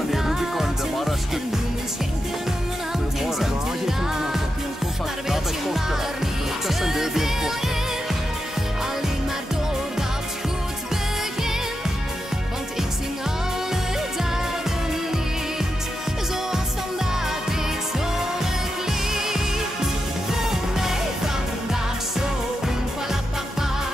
Hani Rubicon da Maraş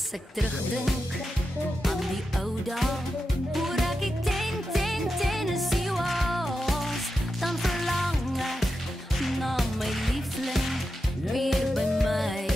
As ek terugdink aan die ou dae, hoe ek ek ten ten Tennessee was, dan verlang ek na my liefling weer by my.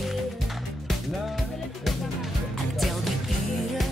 Ek tel die ure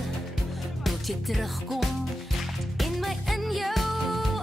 tot jy terugkom en my in jou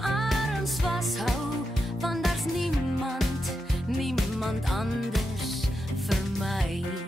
arms vashou, want daar's niemand, niemand anders vir my.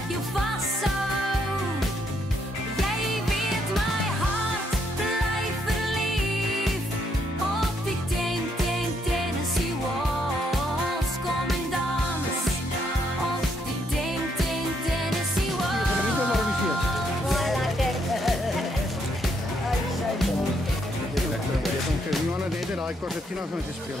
Corsettino gaan ze spelen.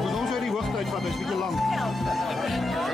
Voor is die hoogtijd van, dat is een beetje lang.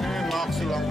Nee, maak ze lang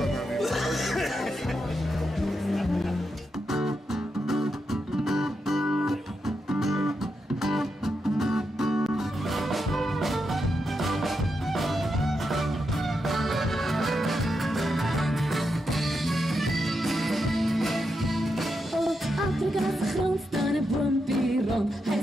dan staan een.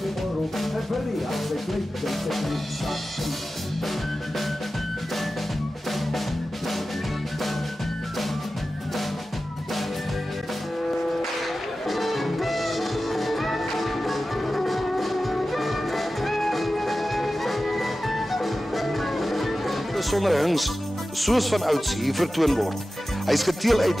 Besondere hings soos van ouds hier vertoon word. Hy's geteel uit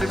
Oom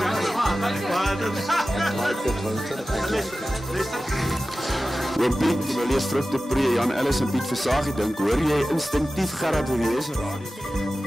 Piet, jy lees terug te Pre, Jan Ellis en Piet Versagie dink, hoor jy instinktief Gerard Horie se radio?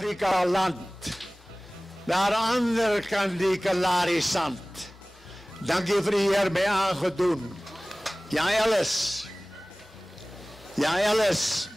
Afrika land. Daar ander kan die Kalahari sand. Dankie vir die Heer my aangedoen. Ja Ellis. Ja Ellis.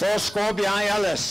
Voorskop ja Ellis.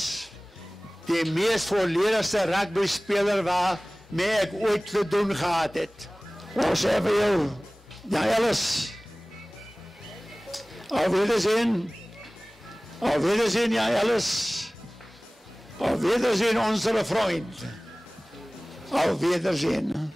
Die mees volledigste rugby speler waar mee ek ooit te doen gehad het. Ons sê vir jou. Ja Ellis. Auf Wiedersehen. Auf Wiedersehen ja Ellis. Auf Wiedersehen, unsere Freund. Auf Wiedersehen.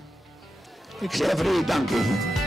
Ik zeg voor u, dank u.